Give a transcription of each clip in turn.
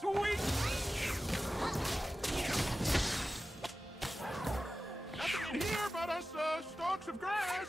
sweet. Nothing in here but us uh, stalks of grass.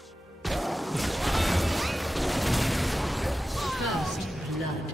First blood.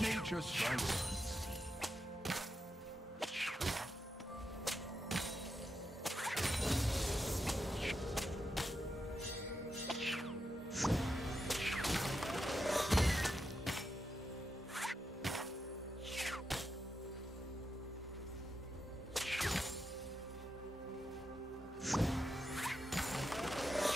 Nature strikes.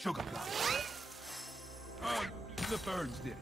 Sugar plum. Uh, the birds did it.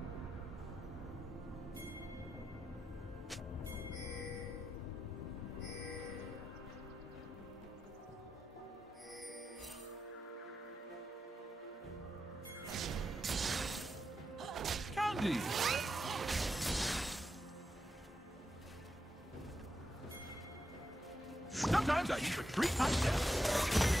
Sometimes I eat for myself. Surprises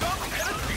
Don't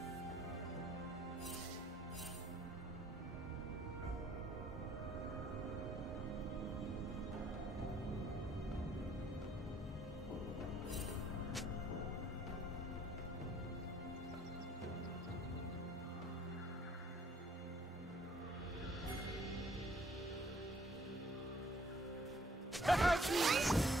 Catch me!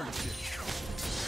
alternative.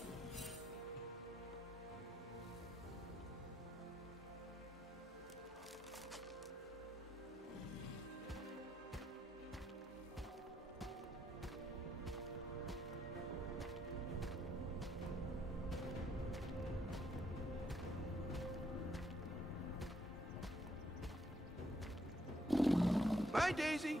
Hi, Daisy.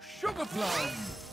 Sugar plum.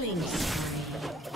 Killing spree.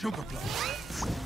Sugar plum.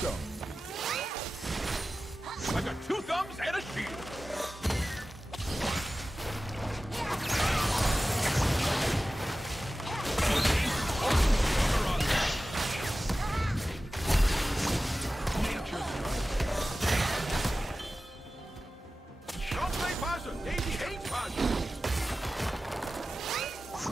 Says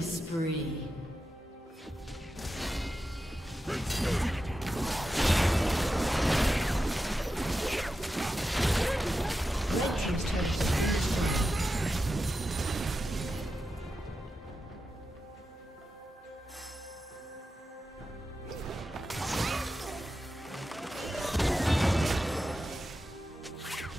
Spree.